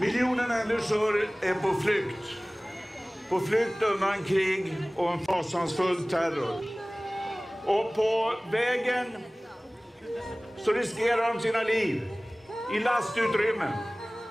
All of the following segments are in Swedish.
Miljoner människor är på flykt. På flykt undan krig och en fasansfull terror. Och på vägen så riskerar de sina liv i lastutrymmen,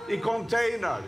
i containrar,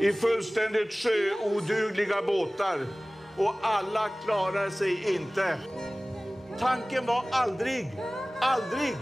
i fullständigt sjöodugliga båtar och alla klarar sig inte. Tanken var aldrig, aldrig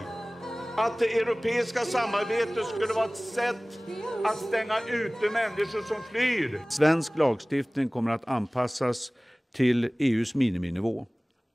att det europeiska samarbetet skulle vara ett sätt att stänga ute människor som flyr. Svensk lagstiftning kommer att anpassas till EUs miniminivå.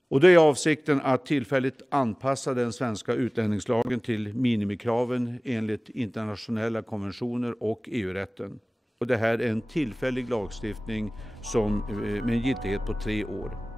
Och det är avsikten att tillfälligt anpassa den svenska utlänningslagen till minimikraven enligt internationella konventioner och EU-rätten. Och det här är en tillfällig lagstiftning som, eh, med en giltighet på tre år.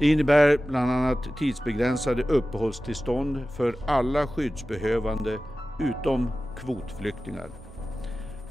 Det innebär bland annat tidsbegränsade uppehållstillstånd för alla skyddsbehövande utom kvotflyktingar.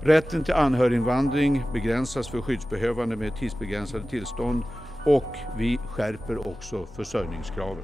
Rätten till anhöriginvandring begränsas för skyddsbehövande med tidsbegränsade tillstånd och vi skärper också försörjningskraven.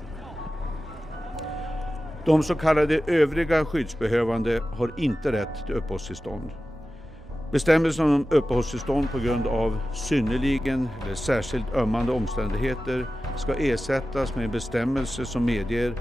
De så kallade övriga skyddsbehövande har inte rätt till uppehållstillstånd. Bestämmelsen om uppehållstillstånd på grund av synnerligen eller särskilt ömmande omständigheter ska ersättas med en bestämmelse som medger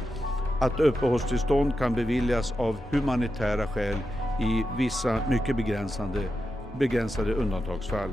att uppehållstillstånd kan beviljas av humanitära skäl i vissa mycket begränsade, begränsade undantagsfall.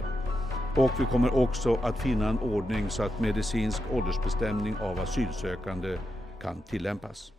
Och vi kommer också att finna en ordning så att medicinsk åldersbestämning av asylsökande kan tillämpas.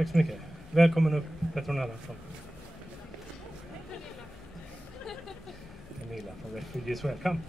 Tack så mycket. Välkommen upp Petronella från Camilla från Refugees Welcome.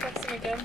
Tack så mycket.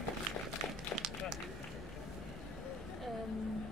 Um,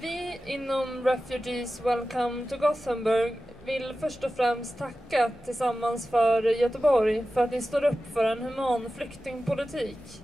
vi inom Refugees Welcome to Gothenburg vill först och främst tacka tillsammans för Göteborg för att ni står upp för en human flyktingpolitik.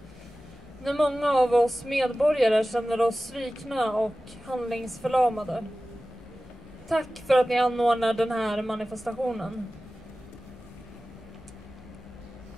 När många av oss medborgare känner oss svikna och handlingsförlamade. Tack för att ni anordnar den här manifestationen.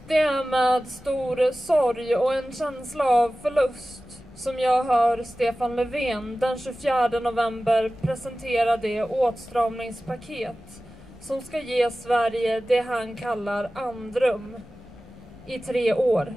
Det är med stor sorg och en känsla av förlust som jag hör Stefan Löfven den 24 november presentera det åtstramningspaket som ska ge Sverige det han kallar andrum i tre år.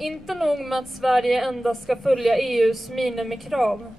Inte nog med att Sverige endast ska följa EUs minimikrav.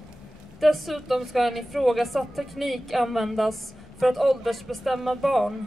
Dessutom ska en ifrågasatt teknik användas för att åldersbestämma barn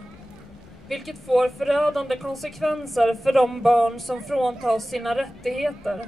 vilket får förödande konsekvenser för de barn som fråntas sina rättigheter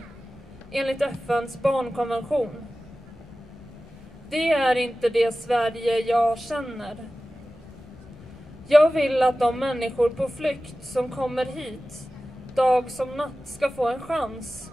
enligt FNs barnkonvention. Det är inte det Sverige jag känner. Jag vill att de människor på flykt som kommer hit dag som natt ska få en chans.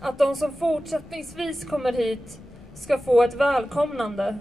Att de som fortsättningsvis kommer hit ska få ett välkomnande.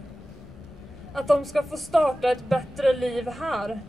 Att de ska få starta ett bättre liv här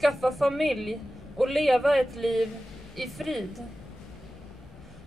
skaffa familj och leva ett liv i frid.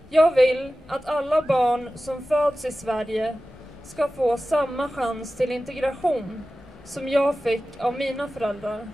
Jag vill att alla barn som föds i Sverige ska få samma chans till integration som jag fick av mina föräldrar.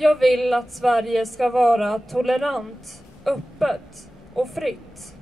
Jag vill att Sverige ska vara tolerant, öppet och fritt.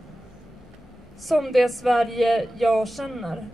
Som det Sverige jag känner.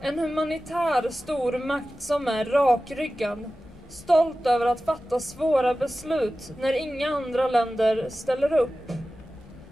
En humanitär stormakt som är rakryggad stolt över att fatta svåra beslut när inga andra länder ställer upp.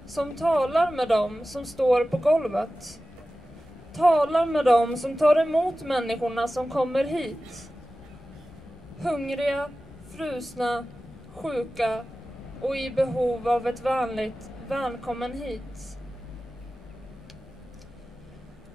Som talar med dem som står på golvet. Talar med dem som tar emot människorna som kommer hit. Hungriga, frusna, sjuka och i behov av ett vänligt välkommen hit.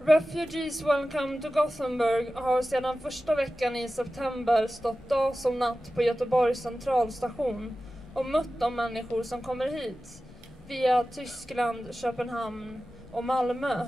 Refugees Welcome to Gothenburg har sedan första veckan i september stått dag som natt på Göteborgs centralstation och mött de människor som kommer hit via Tyskland, Köpenhamn och Malmö.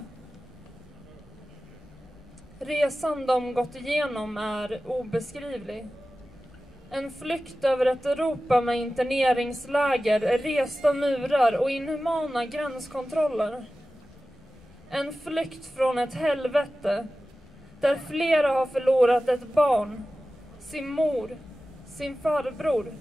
Resan de gått igenom är obeskrivlig. En flykt över ett Europa med interneringsläger, resta murar och inhumana gränskontroller. En flykt från ett helvete där flera har förlorat ett barn, sin mor, sin farbror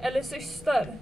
eller syster.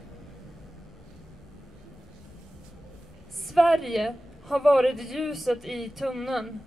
Sverige har varit ljuset i tunneln.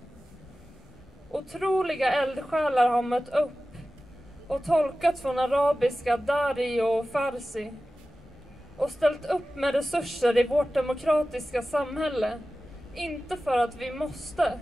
Otroliga eldsjälar har mött upp och tolkat från arabiska dari och farsi och ställt upp med resurser i vårt demokratiska samhälle. Inte för att vi måste,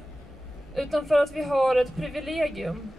utan för att vi har ett privilegium.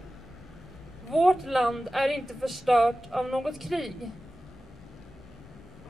Vårt land är inte förstört av något krig.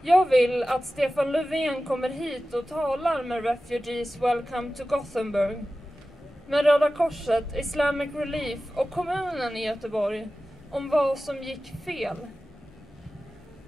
Jag vill att Stefan Löfven kommer hit och talar med Refugees Welcome to Gothenburg, med Röda Korset, Islamic Relief och kommunen i Göteborg om vad som gick fel.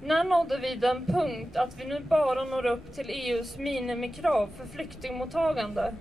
När nådde vi den punkt att vi nu bara når upp till EUs minimikrav för flyktingmottagande?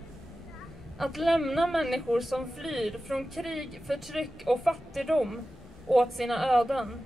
Att lämna människor som flyr från krig, förtryck och fattigdom åt sina öden.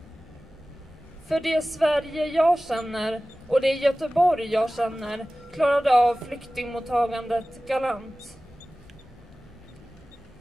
För det Sverige jag känner och det Göteborg jag känner klarade av flyktingmottagandet galant.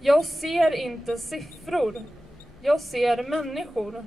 Jag ser inte siffror. Jag ser människor.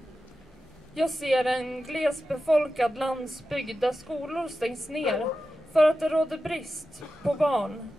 Jag ser en glesbefolkad landsbygd där skolor stängs ner för att det råder brist på barn.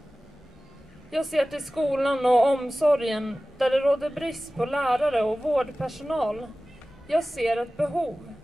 Jag ser till skolan och omsorgen där det råder brist på lärare och vårdpersonal. Jag ser ett behov.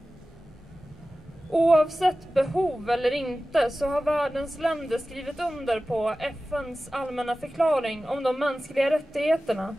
Oavsett behov eller inte så har världens länder skrivit under på FNs allmänna förklaring om de mänskliga rättigheterna.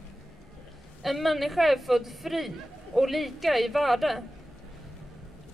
En människa är född fri och lika i värde.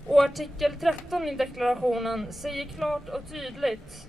Och artikel 13 i deklarationen säger klart och tydligt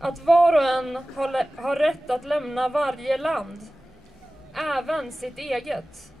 att var och en har, har rätt att lämna varje land, även sitt eget.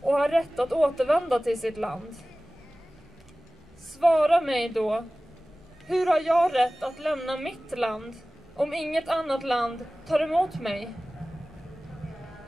Och har rätt att återvända till sitt land. Svara mig då, hur har jag rätt att lämna mitt land om inget annat land tar emot mig?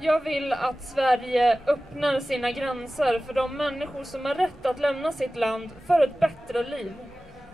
Jag vill att Sverige öppnar sina gränser för de människor som har rätt att lämna sitt land för ett bättre liv,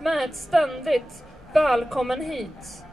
med ett ständigt välkommen hit.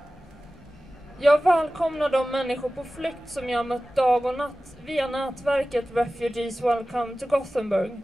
Jag välkomnar de människor på flykt som jag mött dag och natt via nätverket Refugees Welcome to Gothenburg.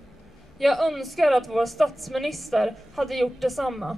Jag önskar att vår statsminister hade gjort detsamma.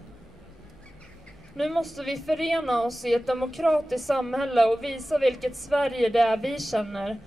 Nu måste vi förena oss i ett demokratiskt samhälle och visa vilket Sverige det är vi känner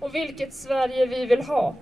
och vilket Sverige vi vill ha.